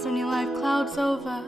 cries when your life clouds over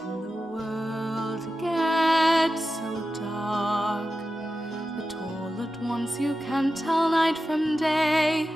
and the world gets so dark that all at once you can tell night from day.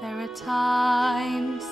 There are times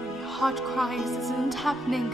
when your heart cries isn't happening,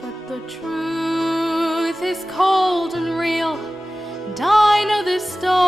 but the truth is cold and real. And I know this storm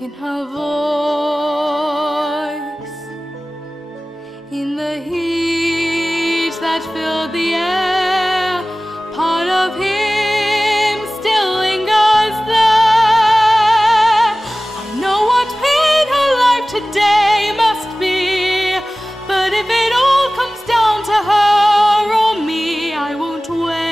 in her voice, in the heat that filled the air,